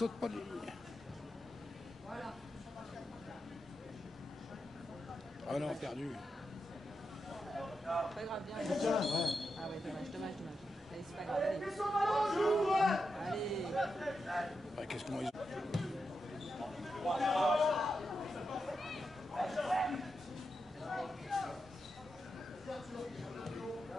saute pas les lignes. Ah non, perdu. Pas grave, bien. Ah ouais, dommage, dommage, dommage.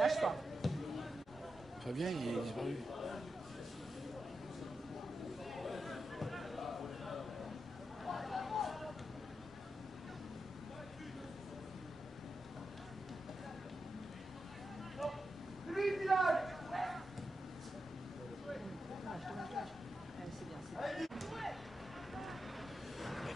Lâche pas. Fabien, il est disparu.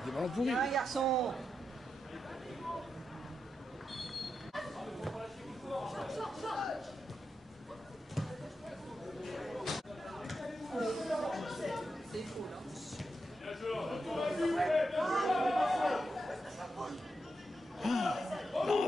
Des ballons pourris. Garçon.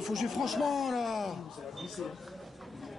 Faut jouer franchement là.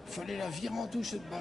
Fallait la virer en touche cette balle.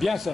Bien ça.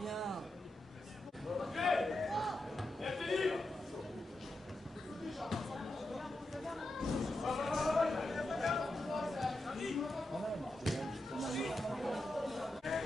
Bien.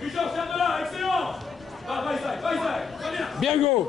Richard, sers de là, excellent Va, va, Isaac, va, Isaac, va bien Bien.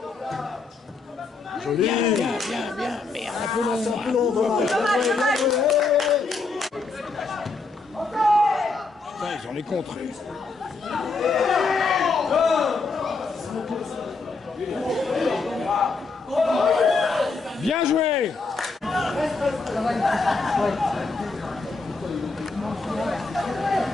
Joli. Bien, bien, bien, bien. Merde, un peu long. Un peu long, dommage. Dommage, dommage. Putain, ils ont les contrés. Bien joué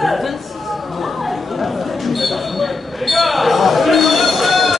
뭐든